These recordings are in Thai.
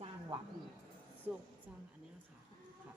สร้างวัดอยู่ส่วนสร้างอันเนี้ยค่ะค่ะ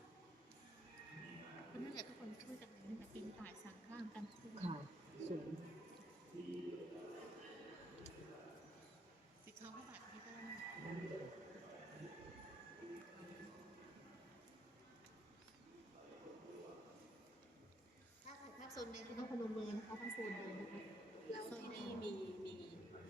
เพราะนั่นแหละทุกคนช่วยกันเลยนะปีนป่ายสร้างข้างกันทุกค่ะสวยสิเขาก็แบบนี้ก็ได้ถ้าถ่ายภาพโซนเดินคือต้องพนมมือนะคะทั้งโซนเดินนะคะแล้วที่นี่มีมีมีพระ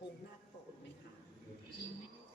องค์นาคโปรดไหมคะ ไม่แน่ใจ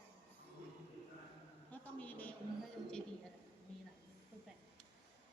ก็ ต้องมีในองค์พระยมเจดีย์อะมีหลายรูปแบบ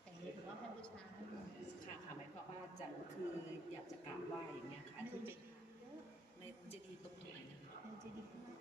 แต่ถือว่าแค่บูชาให้หมดค่ะค่ะหมายความว่าจะคืออยากจะกราบไหว้อย่างเงี้ยค่ะในอที่งค์เจเป็นดีย์เยอะในองค์เจดีย์ตรงไหนนะคะในองค์เจดีย์ก็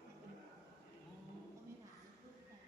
ก็ไม่หลายรูปแบบ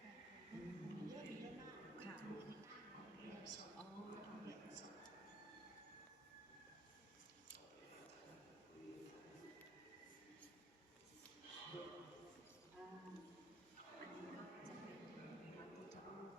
เยอะเยอะมาก ค่ะอ๋ออ่าอันนี้ก็จะเป็นพระพุทธรูป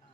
อ่า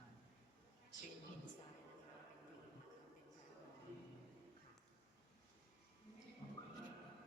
เป็นหินทรายนะคะเป็นหินนะคะ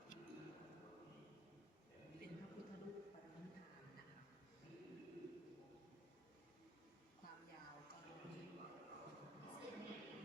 เป็นพระนอนค่ะ เป็นพระพุทธรูปปรินิพพานนะคะ ความยาวก็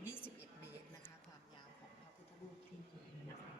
21 เมตรนะคะ ความยาวของพระพุทธรูปที่นี่นะคะ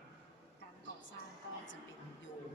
การก่อสร้างก็จะเป็นโยม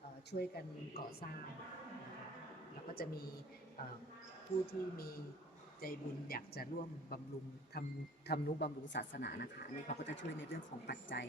เอ่อ ช่วยกันก่อสร้างนะคะแล้วก็จะมีผู้ที่มีใจบุญอยากจะร่วมบำรุงทำทำนุบำรุงศาสนานะคะนี่เขาก็จะช่วยในเรื่องของปัจจัย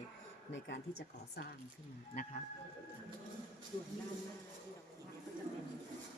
ในการที่จะก่อสร้างขึ้นมานะคะส่วนด้านหน้าที่เราเห็นเนี่ยก็จะเป็น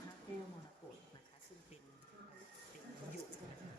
พระแก้วมรกตนะคะ ซึ่งเป็นเป็นหยกนะคะ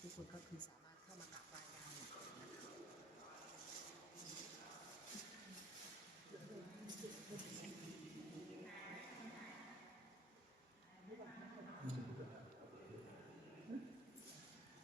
ทุกคนก็คือสามารถเข้ามากราบไหว้ได้นะคะเ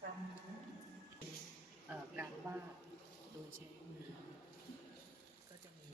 อ่อ การวาดโดยใช้มือก็จะมี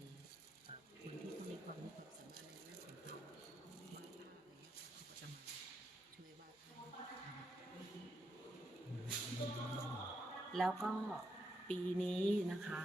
เอ่อคนที่มีความรู้ความสามารถในเรื่องของการวาดภาพอะไรเงี้ยค่ะเขาก็จะมาช่วยวาดแล้วก็ปีนี้นะคะ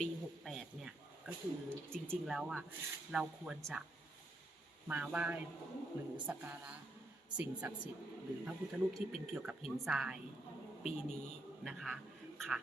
ปี 68 เนี่ย ก็คือจริง ๆ แล้วอะเราควรจะมาไหว้หรือสักการะ สิ่งศักดิ์สิทธิ์หรือพระพุทธรูปที่เป็นเกี่ยวกับหินทรายปีนี้นะคะค่ะ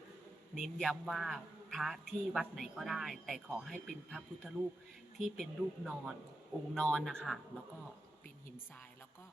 เน้นย้ำว่าพระที่วัดไหนก็ได้ แต่ขอให้เป็นพระพุทธรูปที่เป็นรูปนอนองค์นอนนะคะแล้วก็เป็นหินทรายแล้วก็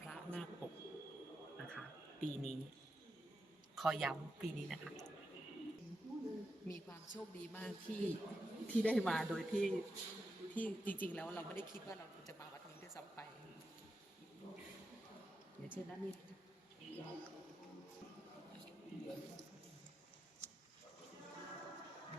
พระนาคปกนะคะปีนี้ ขอย้ำปีนี้นะคะ มีความโชคดีมากที่ที่ได้มาโดยที่ที่จริง ๆ แล้วเราไม่ได้คิดว่าเราจะมาวัดนี้ด้วยซ้ำไป เดี๋ยวเชิญด้านนี้เลยค่ะ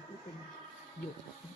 นี่เป็นหยกแบบนี้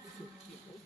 หยกเขียว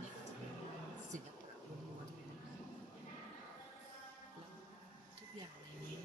นี่ก็จะเป็นศิลปะล้วนๆเลยนะคะแล้วทุกอย่างในนี้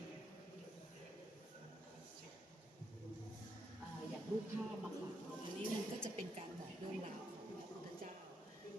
อ่าอย่าง รูปภาพอะค่ะอันนี้มันก็จะเป็นการบอกเรื่องราวของพระพุทธเจ้า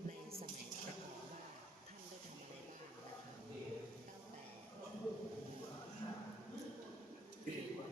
ในสมัยก่อนว่าท่านได้ทำอะไรบ้างนะคะตั้งแต่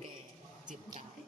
แก่เจ็บตาย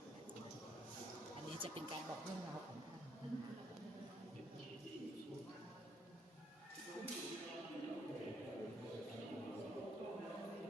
อันนี้จะเป็นการบอกเรื่องราวของท่าน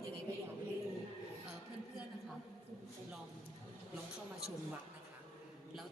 ยังไงก็อยากให้เพื่อนๆนะคะลองลองเข้ามาชมวัด แล้ว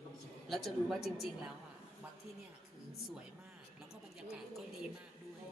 แล้วจะรู้ว่าจริง ๆ แล้วอะวัดที่เนี่ยคือสวยมาก แล้วก็บรรยากาศก็ดีมากด้วย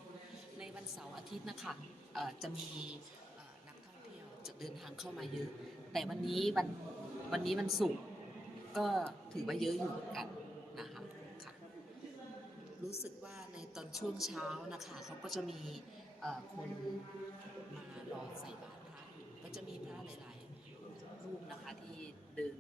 ในวันเสาร์อาทิตย์นะคะเอ่อจะมีเอ่อนักท่องเที่ยวจะเดินทางเข้ามาเยอะ แต่วันนี้วันวันนี้วันศุกร์ก็ถือว่าเยอะอยู่เหมือนกันนะคะค่ะรู้สึกว่าในตอนช่วงเช้านะคะเขาก็จะมีเอ่อคนมารอใส่บาตรพระอยู่ก็จะมีพระหลาย ๆ รูปนะคะที่เดิน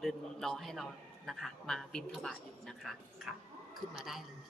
เดิน รอให้เรานะคะ มาบินทบาทอยู่นะคะค่ะ ขึ้นมาได้เลย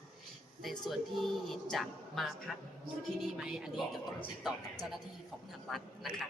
ในส่วนที่จะมาพักอยู่ที่นี่ไหมอันนี้ก็ต้องติดต่อกับเจ้าหน้าที่ของทางวัดนะคะ